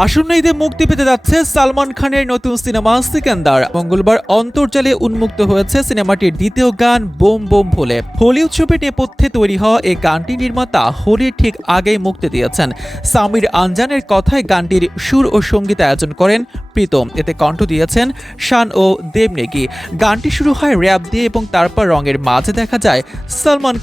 আসন্ন ঈদে মুক্তি পেতে যাচ্ছে সালমান খানের নতুন সিনেমা সিকান্দার। মঙ্গলবার অন্তর্জালে উন্মুক্ত হয়েছে সিনেমাটির দ্বিতীয় গান, বোম বোম ভোলে। হোলি উৎসবের নেপথ্যে তৈরি হওয়া এই গানটি নির্মাতা হোলির ঠিক আগেই মুক্তি দিয়েছেন। সামির আনজানের কথায় গানটির সুর ও সংগীত আয়োজন করেন প্রীতম। এতে কণ্ঠ দিয়েছেন শান ও দেবনেগি। গানটি শুরু হয় র্যাপ দিয়ে এবং তারপর রঙের মাঝে দেখা যায় সালমান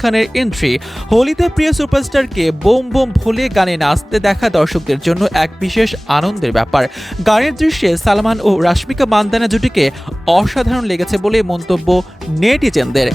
খানের এন্ট্রি। হোলিতে প্রিয় সুপারস্টারকে বোম বোম ভোলে গানে নাচতে দেখা দর্শকদের জন্য এক বিশেষ আনন্দের ব্যাপার। গানের দৃশ্যে সালমান ও রাশ্মিকা মান্দানা জুটিকে অসাধারণ লেগেছে বলে মন্তব্য নেটিজেনদের।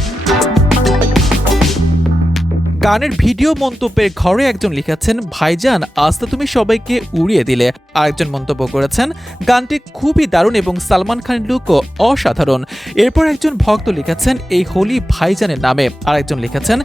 গানের ভিডিও মন্তব্যের ঘরে একজন লিখেছেন, ভাইজান, আজ তো তুমি সবাইকে উড়িয়ে দিলে। আরেকজন মন্তব্য করেছেন, গানটি খুবই দারুণ এবং সালমান খানের লুকও অসাধারণ। এরপর একজন ভক্ত লিখেছেন, এই হোলি ভাইজানের নামে। আরেকজন লিখেছেন,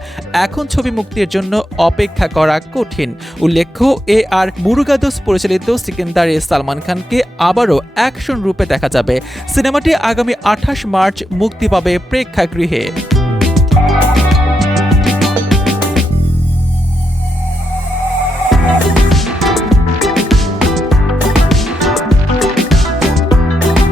এখন ছবি মুক্তির জন্য অপেক্ষা করা কঠিন। উল্লেখ্য, এ আর মুরুগাদোস পরিচালিত সিকেন্দারে সালমান খানকে আবারও অ্যাকশন রূপে দেখা যাবে। সিনেমাটি আগামী আঠাশ মার্চ মুক্তি পাবে প্রেক্ষাগৃহে।